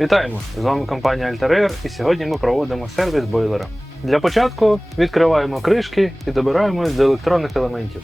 Вітаємо! З вами компанія Altair і сьогодні ми проводимо сервіс бойлера. Для початку відкриваємо кришки і добираємось до електронних елементів.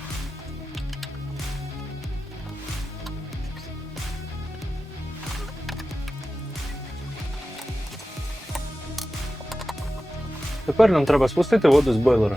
Тепер нам треба спустити воду з бойлера.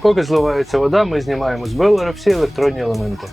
Поки зливається вода, ми знімаємо з бойлера всі електронні елементи.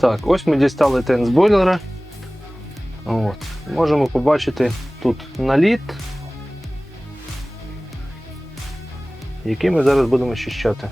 Так, ось ми дістали тен з бойлера. От. Можемо побачити тут наліт, який ми зараз будемо щищати.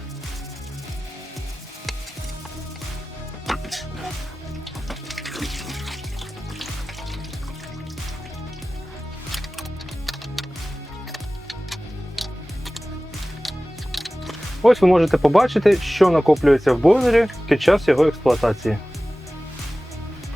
Ось ви можете побачити, що накоплюється в бойлері під час його експлуатації.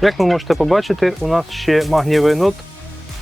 Як ви можете побачити, у нас ще магнієвий нот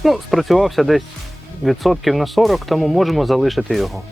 ну, спрацювався десь відсотків на 40, тому можемо залишити його.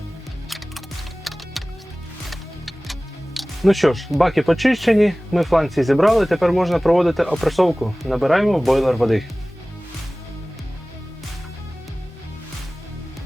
Ну що ж, баки почищені, ми фланці зібрали, тепер можна проводити опресовку. Набираємо в бойлер води.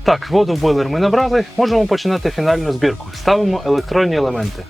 Так, воду в бойлер ми набрали, можемо починати фінальну збірку. Ставимо електронні елементи.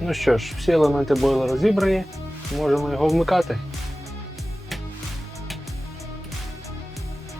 Ну що ж, всі елементи бойлера зібрані, можемо його вмикати.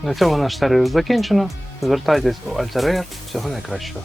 На цьому наш сервіс закінчено. Звертайтесь у Altair. Всього найкращого.